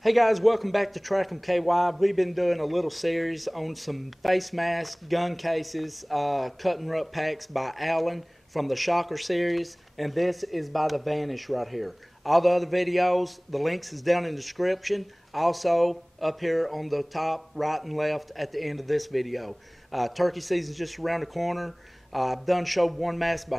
Hey guys, welcome back to Track 'em KY. We've been doing a little series on some face masks, gun cases, uh, cut and rut packs by Allen from the Shocker series, and this is by the Vanish right here. All the other videos, the links is down in the description. Also up here on the top, right and left at the end of this video. Uh, turkey season's just around the corner. Uh, I've done showed one mask by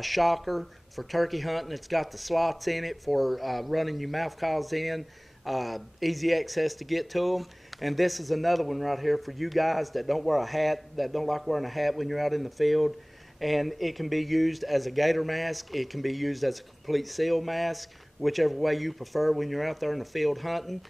Shocker for turkey hunting. It's got the slots in it for uh, running your mouth calls in uh, easy access to get to them. And this is another one right here for you guys that don't wear a hat, that don't like wearing a hat when you're out in the field. And it can be used as a gator mask. It can be used as a complete seal mask, whichever way you prefer when you're out there in the field hunting,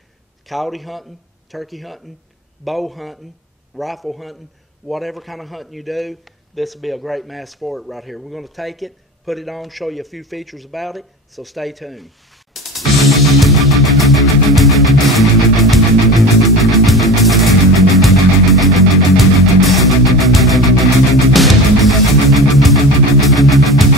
coyote hunting, turkey hunting, bow hunting, rifle hunting, whatever kind of hunting you do. This will be a great mask for it right here. We're going to take it, put it on, show you a few features about it. So stay tuned.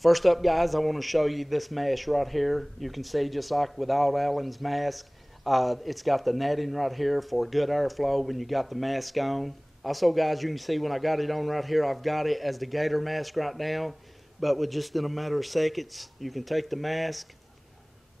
First up, guys, I want to show you this mask right here. You can see just like with all Allen's mask, uh, it's got the netting right here for good airflow when you got the mask on. Also, guys, you can see when I got it on right here, I've got it as the gator mask right now. But with just in a matter of seconds, you can take the mask,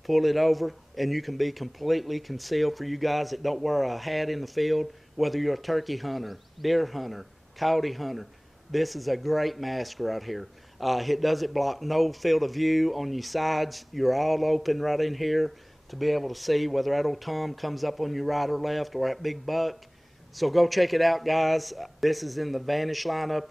pull it over, and you can be completely concealed for you guys that don't wear a hat in the field, whether you're a turkey hunter, deer hunter, coyote hunter. This is a great mask right here. Uh, it doesn't block no field of view on your sides. You're all open right in here to be able to see whether that old Tom comes up on your right or left or that big buck. So go check it out, guys. This is in the Vanish lineup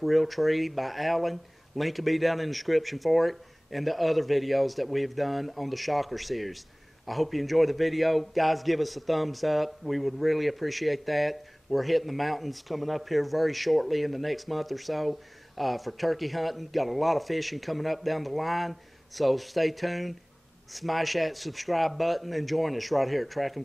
Realtree by Allen. Link will be down in the description for it and the other videos that we've done on the Shocker series. I hope you enjoyed the video. Guys, give us a thumbs up. We would really appreciate that. We're hitting the mountains coming up here very shortly in the next month or so uh, for turkey hunting. Got a lot of fishing coming up down the line. So stay tuned. Smash that subscribe button and join us right here at Track 'em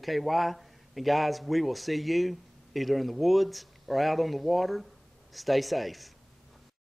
KY. And guys, we will see you either in the woods or out on the water. Stay safe.